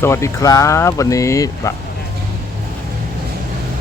สวัสดีครับ วันนี้บัก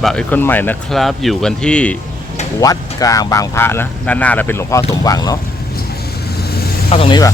บักไอ้คนใหม่นะครับ อยู่กันที่วัดกลางบางพระนะด้านหน้าเราเป็นหลวงพ่อสมหวังเนาะเข้าตรงนี้ป่ะ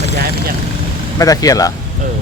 มันย้ายไปยังไม่ตะเคียนเหรอเออ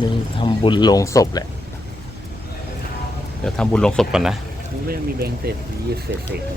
นี่ทำบุญลงศพแหละ เดี๋ยวทำบุญลงศพก่อนนะมึงไม่มีแบงค์เศษยืดเศษเศษเลย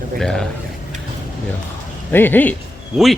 จะเป็นเดี๋ยวอะไรเดี๋ยวเฮ้ยเฮ้ยอุ้ย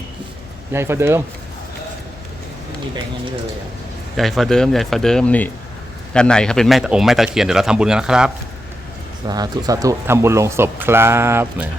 ใหญ่ฟ้าเดิม ไม่มีแบงค์อันนี้เลยอะใหญ่ฟ้าเดิมใหญ่ฟ้าเดิมนี่ด้านในครับเป็นแม่ตะองค์แม่ตะเคียนเดี๋ยวเราทำบุญกันนะครับสาธุสาธุทำบุญลงศพครับเนี่ย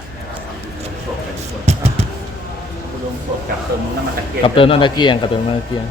คุณลงศพกับเติมน้ำมันตะเกียบกับเติมน้ำตะเกียงกับเติมน้ำตะเกียง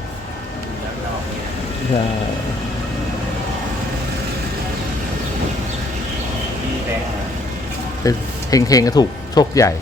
ใช่ มีแบงค์อะ เป็นเฮงเฮงๆก็ถูกโชคใหญ่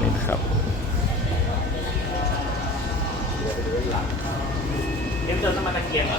นี่นะครับ เอ็มเติมน้ำมันตะเกียงเหรอ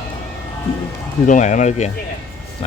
อยู่ตรงไหนน้ำตะเกียงนี่ไงไหน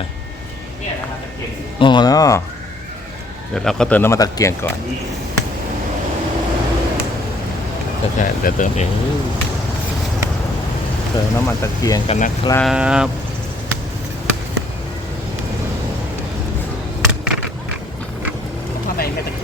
เนี่ยน้ำมันตะเกียงอ๋อเนาะเดี๋ยวเราก็เติมน้ำมันตะเกียงก่อนใช่ใช่เดี๋ยวเติมเองเติมน้ำมันตะเกียงกันนะครับ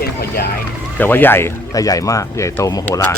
ยนขอย้ายแต่ว่าใหญ่แต่ใหญ่มากใหญ่โตมโหฬาร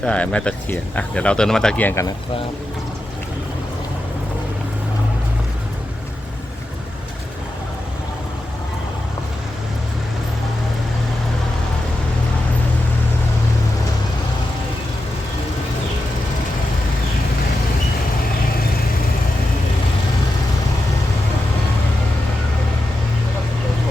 ใช่แม่ตะเคียนอะเดี๋ยวเราเติมน้ำมันตะเกียงกันนะครับ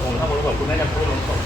ผมถ้าผมรู้คุณน่าจะพูดลงศพ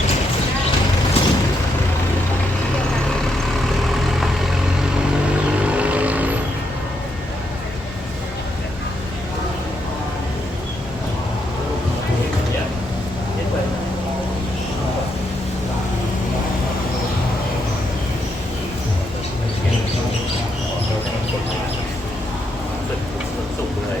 สุกเลย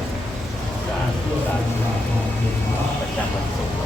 ประจำวันศุกร์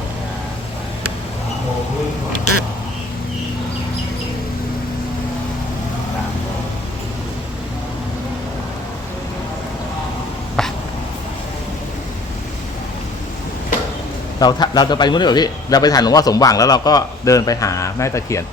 เราเราจะไปนู้นดีกว่าพี่เราไปถ่ายหลวงพ่อสมหวังแล้วเราก็เดินไปหาแม่ตะเคียน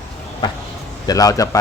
ไปเดี๋ยวเราจะไป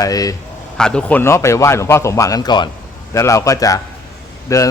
พาทุกคนเนาะไปไหว้หลวงพ่อสมหวังกันก่อน แล้วเราก็จะเดิน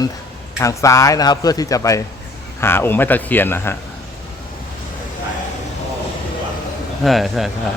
ทางซ้ายนะครับ เพื่อที่จะไปหาองค์แม่ตะเคียนนะฮะใช่ใช่ใช่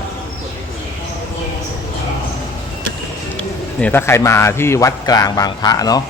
เนี่ยถ้าใครมาที่วัดกลางบางพระเนาะ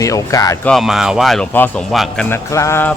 มีโอกาสก็มาไหว้หลวงพ่อสมหวังกันนะครับ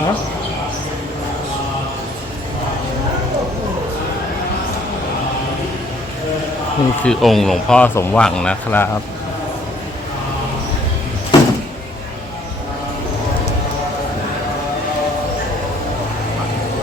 ฮะนี่คือองค์หลวงพ่อสมหวังนะครับ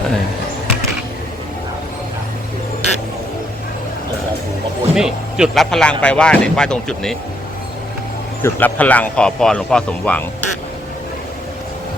เออนี่จุดรับพลังไปไหว้เนี่ยไหว้ตรงจุดนี้ จุดรับพลังขอพรหลวงพ่อสมหวัง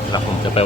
แล้วผมจะไป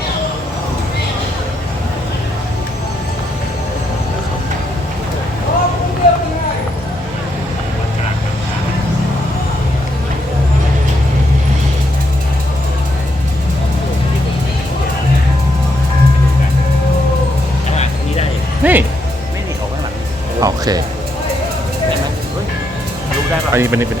นนี้เป็นนี่เป็น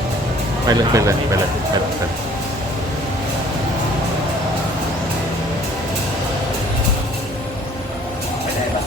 ไปเลยไปเลยไปเลยไปเลยไปเลยไปได้ปะ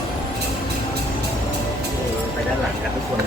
เออไปด้านหลังกันทุกคน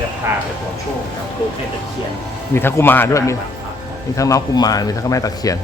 จะพาไปขอโชคกับโลแค่ตะเคียนมีทั้งกุมารด้วยมีมีทั้งน้องกุมารมีทั้งแม่ตะเคียน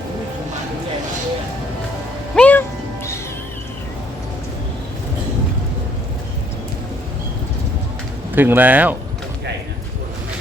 ถึงแล้วใหญ่นะ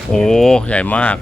โอ้ใหญ่มาก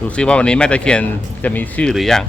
ดูซิว่าวันนี้แม่ตะเคียนจะมีชื่อหรือยัง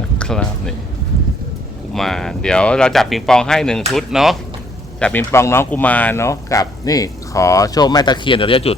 นะครับนี่กุมารเดี๋ยวเราจับปิงปองให้หนึ่งชุดเนาะจับปิงปองน้องกุมารเนาะกับนี่ขอโชคแม่ตะเคียนเดี๋ยวเราจะจุด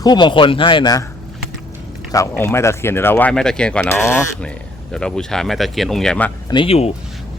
ทูบมงคลให้นะกับองค์แม่ตะเคียนเดี๋ยวเราไหว้แม่ตะเคียนก่อนเนาะนี่เดี๋ยวเราบูชาแม่ตะเคียนองค์ใหญ่มาก อันนี้อยู่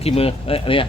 ที่มือเอ้ยอันนี้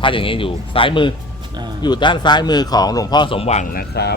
พาดอย่างนี้อยู่ซ้ายมือออยู่ด้านซ้ายมือของหลวงพ่อสมหวังนะครับ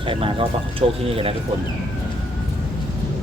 ใครมาก็มาขอโชคที่นี่กันนะทุกคน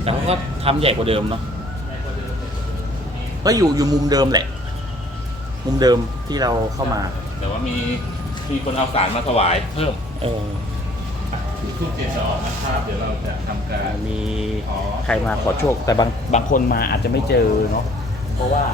แต่เขาก็ทำใหญ่กว่าเดิมเนาะก็อยู่อยู่มุมเดิมแหละ มุมเดิมที่เราเข้ามา แต่ว่ามีมีคนเอาสารมาถวายเพิ่มเออทูบเทียนจะออกนะครับเดี๋ยวเราจะทำการมีใครมาขอโชค แต่บางบางคนมาอาจจะไม่เจอเนาะเพราะว่า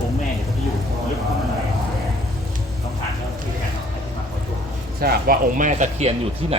องค์แม่เนี่ยเขาจะอยู่ลึกเข้ามาในต้องผ่านเจ้าหน้าที่ด้วยกันเนาะใครที่มาขอโชคทราบว่าองค์แม่ตะเคียนอยู่ที่ไหน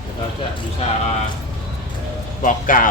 เดี๋ยวเราจะบูชาบอกกล่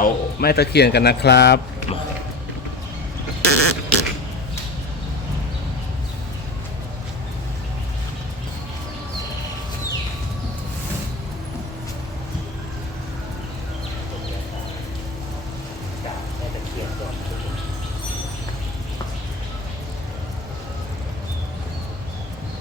าวแม่ตะเคียนกันนะครับ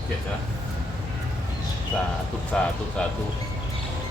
เจ็ดนะสาธุสาธุสาธุ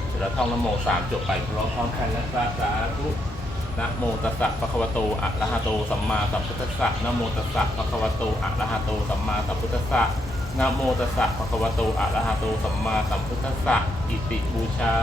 เดี๋ยวเราท่องนโมสามจบไปร้องพร้อมกันนะครับสาธุ นะโมตัสสะภะคะวะโตอะระหะโตสัมมาสัมพุทธัสสะนะโมตัสสะภะคะวะโตอะระหะโตสัมมาสัมพุทธัสสะนะโมตัสสะภะคะวะโตอะระหะโตสัมมาสัมพุทธัสสะอิติบูชา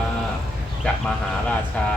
จะมหาราชา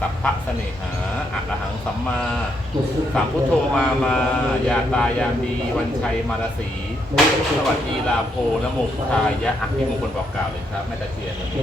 สัพพะเสนหาอะระหังสัมมาสัมพุทโธมามายาตายามดีวันชัยมารสี สวัสดีลาโพนโมพุทธายะอะพี่มงคลบอกกล่าวเลยครับแม่ตะเคียนวันนี้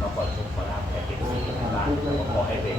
มาขอโชคขอลาภแก่เด็กที่ทั้งหลา ขอให้เป็น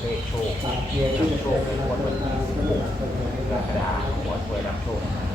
เลขโชคนำโชคในวันวันที่16กรกฎาคมขอช่วยนำโชคนะครับ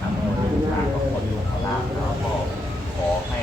ทำให้เราลูกหลานก็ขอโชคขอลาภแล้วก็ขอให้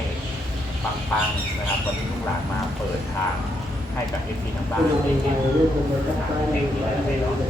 ปังๆนะครับวันนี้ลูกหลานมาเปิดทางให้กับเอฟซีทั้งบ้านได้เห็นเด็กที่ได้ไปเนาะก็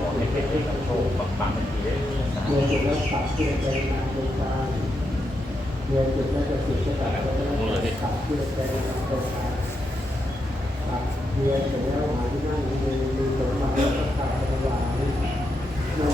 ขอให้เป็นเด็กกับโชคปังๆเป็นทีได้นะเรียนจบแล้วปรับ เพื่อเป็นงานเป็นการเรียนจบแล้วจะศึกษาแล้วก็ปรับเพื่อเป็นงานเป็นการปรับเรียนเสร็จแล้วหาที่นั่งมีมีสมบัติแล้วก็กลับไปถวายไม่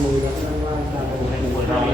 มีแล้วก็ไหว้ตามองค์ปู่แล้วก็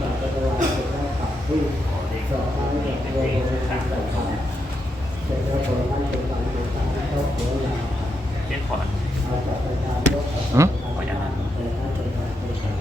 กลับไปถวายเสร็จแล้วปรับที่สอบให้เรียนเรียนทางแต่ทำเสร็จแล้วผลไม้เป็นการเป็นการเข้าหัวหลังเจ็ดขอเอาจากประธานยกอืมขออย่างนั้นเป็นการเป็นการเป็นการ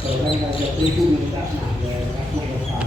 แต่ท่านอาจจะเป็นผู้มีลักษณะเลยนะผู้ประกาศ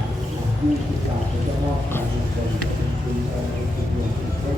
ผู้ศึกษาจะมอบการเงินเป็นเป็นคุณอะไรเป็นเงินเป็น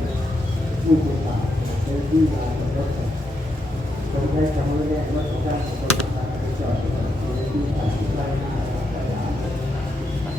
ผู้ประกาเป็นผู้ยาเป็นรถต้องให้คำว่าแรกว่าจะได้คนประกาศไปจอดในที่ต่างที่ใกล้หน้า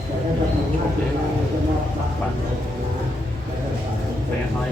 แต่ถ้าทำงานเป็นงานจะมอบบัตรนะแล้วก็สาเป็นน้อย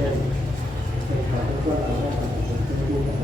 เป็นการที่เราได้ทำเป็นผู้ทำดี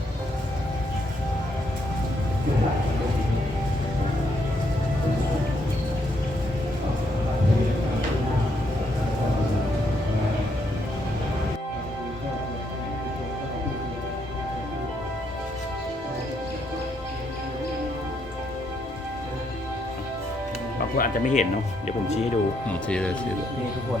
คนอาจจะไม่เห็นเนาะเดี๋ยวผมชี้ให้ดูอืมชี้เลยชี้เลยนี่ทุกคน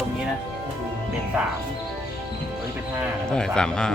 ตรงนี้นะเป็นสามตรงนี้เป็นห้านะใช่สามห้า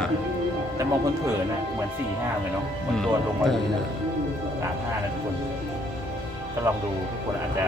แต่มองคนเผินๆนะเหมือนสี่ห้าเลยเนาะเหมือนตัวลงมาเลยนะสามห้านะทุกคน ก็ลองดูทุกคนอาจจะ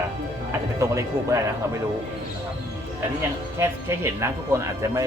อาจจะเป็นตรงกับเลขคู่ก็ได้นะเราไม่รู้นะครับแต่นี่ยังแค่แค่เห็นนะทุกคนอาจจะไม่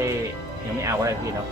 ยังไม่เอาก็ได้พี่เนาะ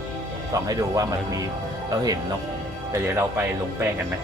ส่องให้ดูว่ามันมีเราเห็นเนาะแต่เดี๋ยวเราไปลงแป้งกันไหม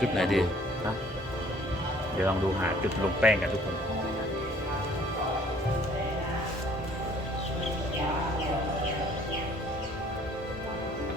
จุดไหนดีนะเดี๋ยวลองดูหาจุดลงแป้งกันทุกคน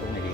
ตรงไหนดี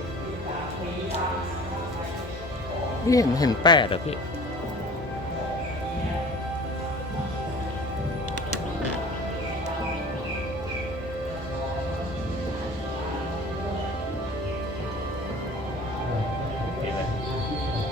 นี่เห็นเห็นแปดอะพี่เห็นไหม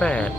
แปด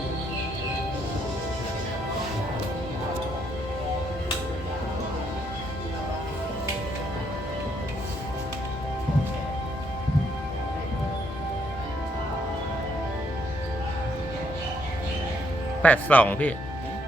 ดสองพี่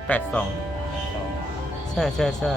แปดสองใช่ใช่ใช่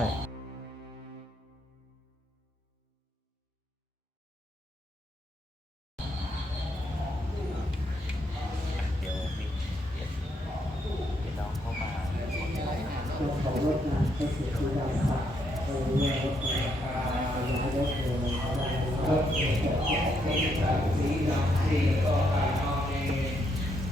เดี๋ยวนี่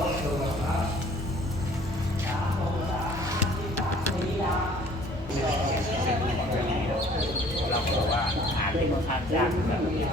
เดี๋ยวเดี๋ยวน้องเข้ามาเจ้าของรถงานให้เสียชีวิตได้ครับเออเรื่องรถราคาขยายรถเออขยายรถเราก็บอกว่าหาที่ค่อนข้างยากแบบนี้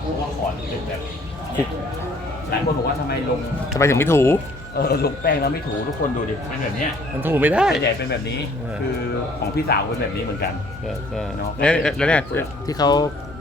เพราะว่าขอนเป็นแบบเนี่ยหลายคนบอกว่าทำไมลงทำไมถึงไม่ถู เออลงแป้งแล้วไม่ถูทุกคนดูดิเป็นแบบเนี้ยมันถูไม่ได้ส่วนใหญ่เป็นแบบนี้เออคือของพี่สาวเป็นแบบนี้เหมือนกัน เออเออเนอะแล้วแล้วเนี่ยที่เขา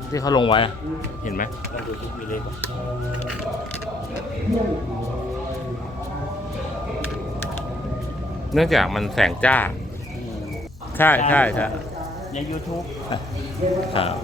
ที่เขาลงไว้อะเห็นไหมเราดูทุกมีเลขป่ะ เนื่องจากมันแสงจ้า ใช่ใช่ใช่ใน YouTube ครับ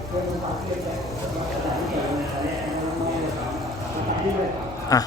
อะ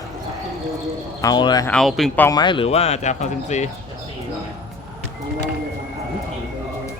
เอาอะไรเอาปิงปองไหมหรือว่าจะเอาคอนซิมซี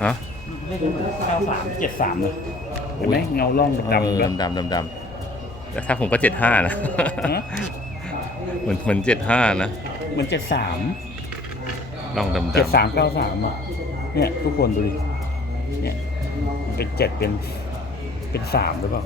ฮะเลขเหมือนเก้าสามเจ็ดสามเลยเห็นไหมเงาล่องดำดำดำๆดำดำดำแต่ถ้าผมก็เจ็ดห้านะฮะเหมือนเหมือนเจ็ดห้านะเหมือนเจ็ดสาม ลองดำเจ็ดดำสามเก้าสามอะเนี่ย ทุกคนดูดิเนี่ยมันเป็นเจ็ดเป็นเป็นสามหรือเปล่า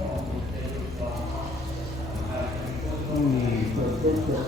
อืม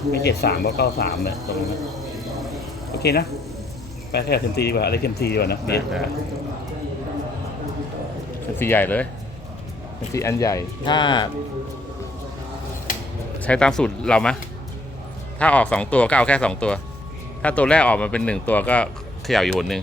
เป็นเจ็ดสามก็เก้าสามเนี่ยตรงนั้นโอเคนะ ไปแค่เซมซีดีกว่าอะไรเซมซีดีกว่านะได้ได้เป็นสีใหญ่เลยเป็นสีอันใหญ่ ถ้า ใช้ตามสูตรเรามะถ้าออกสองตัวก็เอาแค่สองตัว ถ้าตัวแรกออกมาเป็นหนึ่งตัวก็เขย่าอยู่หนหนึ่ง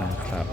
นะครับ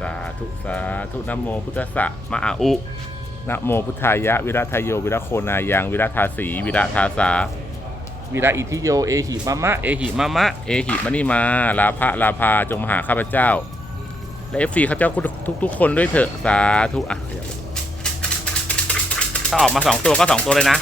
สาธุ สาธุนะโมพุทธะมะอาอุนะโมพุทธายะ วิรัทยโย วิรัโคนายังวิรัทาสี วิรัทาสา วิระอิทิโย เอหิมะมะ เอหิมะมะ เอหิมะนิมา ลาภะลาภาจงมาหาข้าพเจ้า และเอฟซีข้าพเจ้าทุกทุกคนด้วยเถอะ สาธุ อะ ถ้าออกมาสองตัวก็สองตัวเลยนะ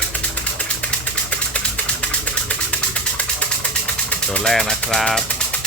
ตัวแรกนะครับ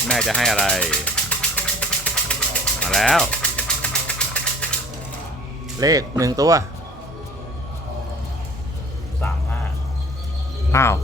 แม่จะให้อะไร มาแล้ว เลขหนึ่งตัวสามห้าอ้าว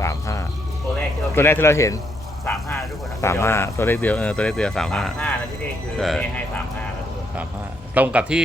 สามห้าตัวแรกที่เราตัวแรกที่เราเห็นสามห้าทุกคนนะสามห้าตัวเลขเดียวเออตัวเลขเดียวสามสาห้ามห้าแล้วที่นี่คือใช่แม่ให้สามห้าแล้วทุกคนสามห้าตรงกับที่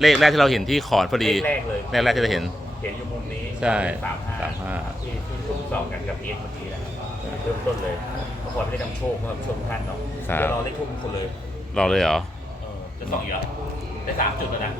เลขแรกที่เราเห็นที่ขอนพอดีเลขแรกเลยเลขแรกที่เราเห็นเขียนอยู่มุมนี้ใช่สามห้าสามห้าที่ที่ทุ่มสองกันกับเอสเมื่อกี้นะครับ เริ่มต้นเลยเมื่อก่อนไม่ได้นำโชคเมื่อชมท่านเนาะเดี๋ยวรอเลขทุ่มคนเลย รอเลยเหรอเออจะสองอีกแล้วได้สามจุดแล้วนะ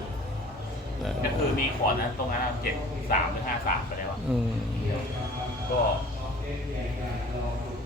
ก็คือมีขอนนะตรงนั้นเจ็ดสามหรือห้าสามไปแล้วอะอืมก็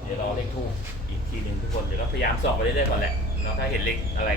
เดี๋ยวรอเลขทูบอีกทีหนึ่งทุกคนเดี๋ยวเราพยายามส่องไปเรื่อยๆก่อนแหละเนาะถ้าเห็นเลขอะไร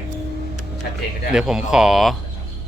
ชัดเจนก็จะเดี๋ยวผมขอ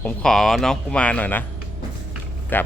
ผมขอน้องกุมารหน่อยนะกับ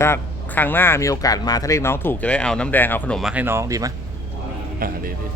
ถ้า ครั้งหน้ามีโอกาสมาถ้าเลขน้องถูกจะได้เอาน้ำแดงเอาขนมมาให้น้องดีไหมอ่าดีดี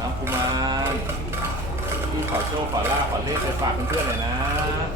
น้องกุมารชคขอลาภขอเลขไปฝากเพื่อนๆเลยนะ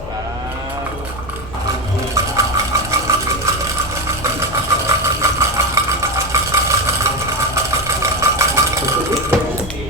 สาธุ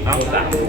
เอาสาม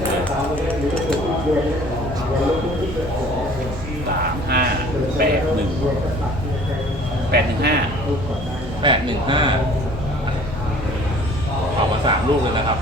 สามห้าแปดหนึ่งแปดหนึ่งห้าแปดหนึ่งห้าออกมาสามลูกเลยนะครับ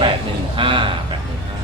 แปดหนึ่งห้าแปดหนึ่งห้า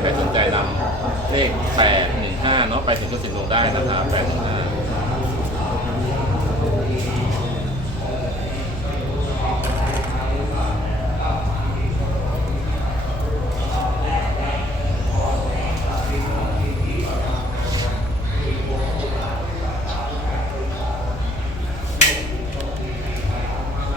ใครสนใจนำเลขแปดหนึ่งห้าเนาะไปถึงก็สิบลงได้นะครับแปดหนึ่งห้า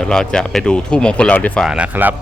ดี๋ยวเราจะไปดูทู่มงคลเราดีฝ่านะครับ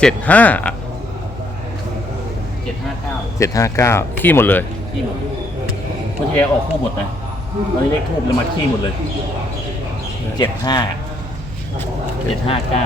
เจ็ดห้าเจ็ดห้าเก้าเจ็ดห้าเก้าขี้หมดเลยขี้หมดเมื่อกี้ออกคู่หมดนะตอนนี้เลขทูบเลยมาขี้หมดเลยเจ็ดห้าเจ็ดห้าเก้า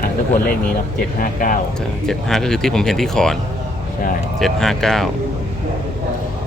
อะทุกคนเลขนี้นะเจ็ดห้าเก้าเจ็ดห้าก็คือที่ผมเห็นที่ขอน ใช่เจ็ดห้าเก้าเ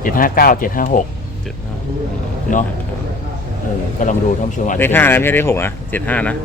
จ็ดห้าเก้าเจ็ดห้าหกเจ็ดห้าเนาะเออก็ลองดูท่านผู้ชมอาจเลจะขห้านะไม่ใช่เลขหกนะเจ็ดห้านะ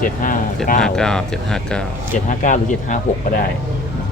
เจ็ดห้าเจ็ดเก้าห้าเก้าเจ็ดห้าเก้าเจ็ดห้าเก้าหรือเจ็ดห้าหกก็ได้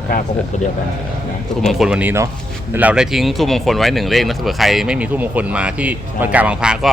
เก้ากับหกตัวเดียวกันนะทู่มงคลวันนี้เนาะแล้วเราได้ทิ้งทู่มงคลไว้หนึ่งเลขนะถ้าเผื่อใครไม่มีทู่มงคลมาที่วัดกลางบางพระก็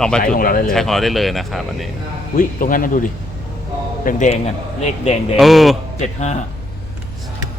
ลองไปจุดใช้ของเราได้เลยนะครับวันนี้อุ้ยตรงนั้นนะดูดิแดงๆกันเลขแดงแดงเออ เจ็ดห้า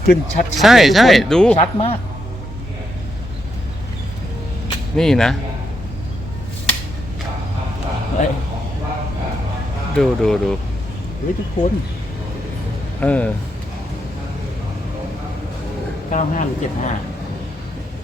ขึ้นชัดๆใช่เลยทุกคนใช่ดู ชัดมาก นี่นะเฮ้ยดูดูดูเฮ้ยทุกคนเออเก้าห้าหรือเจ็ดห้า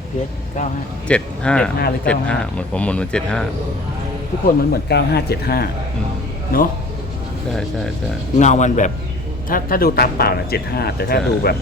เพชรเก้าห้าเจ็ดห้า75หรือเจ็ดห้า95เหมือนผมหมุนเหมือนเจ็ดห้าทุกคนมันเหมือนเก้าห้าเจ็ดห้าเนาะใช่ใช่ใช่ เงามันแบบ ถ้าถ้าดูตามเปล่านะเจ็ดห้าแต่ถ้าใช่ ดูแบบ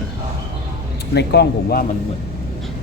ในกล้องผมว่ามันเหมือน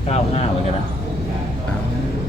เก้าห้าเหมือนกันนะ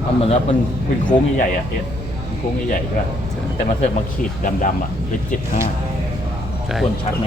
มันเหมือนว่ามันเป็นโค้งใหญ่ๆอะเนี่ยเป็นโค้งใหญ่ๆใช่ป่ะใช่ แต่มาเถิดมาขีดดำๆอะเป็นเจ็ดห้าใช่ควรชัดไหม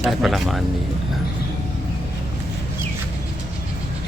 ใช่ประมาณนี้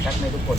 ชัดไหมทุกคน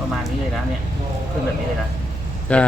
ประมาณนี้เลยนะเนี่ยขึ้นแบบนี้เลยนะใช่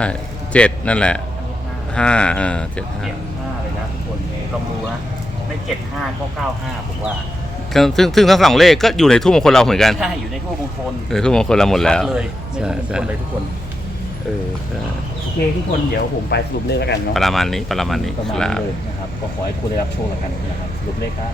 เจ็ดนั่นแหละอันนี้ห้าห้าเออเจ็ดห้าเจ็ดห้าเลยนะทุกคนลองดูนะไม่เจ็ดห้าก็เก้าห้าผมว่า ซึ่งซึ่งทั้งสองเลขก็อยู่ในทุ่มงคลเราเหมือนกัน ใช่อยู่ในทูบมงคลในทุ่มงคลเราหมดแล้วชัเลยในใช่ทูบมงใช่คลเลยทุกคนเออใช่โอเคทุกคนเดี๋ยวผมไปสรุปเลขแล้วกันเนาะประมาณนี้ประมาณนี้ประมาณครันี้บ เลยนะครับก็ขอให้คุณได้รับโชคแล้วกันนะครับสรุปเลขครับ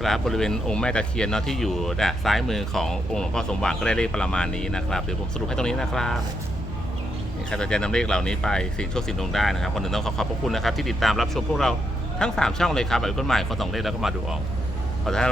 ครับบริเวณองค์แม่ตะเคียนเนาะที่อยู่ด้านซ้ายมือขององค์หลวงพ่อสมหวังก็ได้เลขประมาณนี้นะครับเดี๋ยวผมสรุปให้ตรงนี้นะครับนี่ใครสนใจนำเลขเหล่านี้ไปสิ่งโชคสิ่งดวงได้นะครับคนหนึ่งต้องขอขอบพระคุณนะครับที่ติดตามรับชมพวกเราทั้ง 3 ช่องเลยครับแบบคนใหม่คนสองเลขแล้วก็มาดูออก ขอให้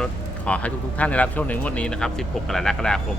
ขอให้ทุกๆท่านได้รับโชคในงวดนี้นะครับ 16 กรกฎาคม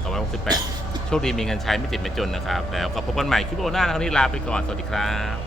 2568 โชคดีมีเงินใช้ไม่ติดไม่จนนะครับ แล้วก็พบกันใหม่คลิปโอหน้าครับวันนี้ลาไปก่อน สวัสดีครับ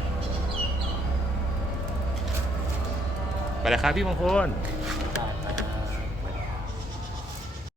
ไปแล้วครับพี่มงคล